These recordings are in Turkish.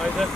Haydi.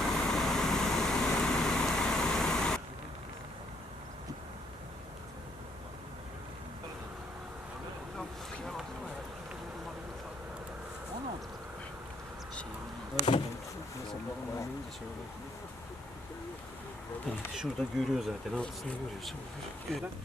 Şurada görüyor zaten altısını görüyorsun.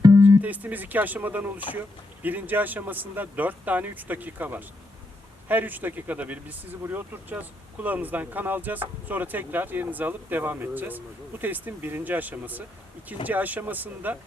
Şimdi testimiz iki aşamadan oluşuyor. Birinci aşamasında 4 tane 3 dakika var. Her 3 dakikada bir biz sizi buraya oturtacağız. Kulağınızdan kan alacağız. Sonra tekrar yerinize alıp devam edeceğiz. Bu testin birinci aşaması. İkinci aşamasında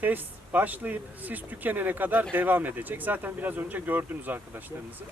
test başlayıp siz tükenene kadar devam edecek. Zaten biraz önce gördünüz arkadaşlarınızı.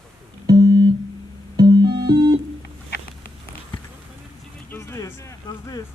Hızlıyız, hızlıyız.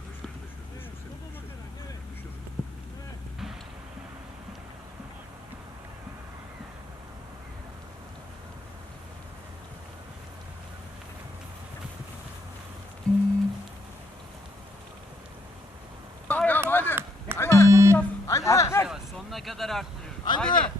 Devam hadi. Hadi. Hadi. Sonuna kadar arttırıyorum. Hadi.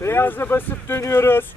Beyaza basıp dönüyoruz.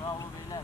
Bravo beyler.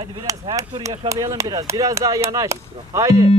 Haydi biraz her tur yakalayalım biraz. Biraz daha yanaş. Haydi.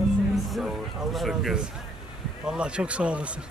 Olsun. Allah çok sağ olasın.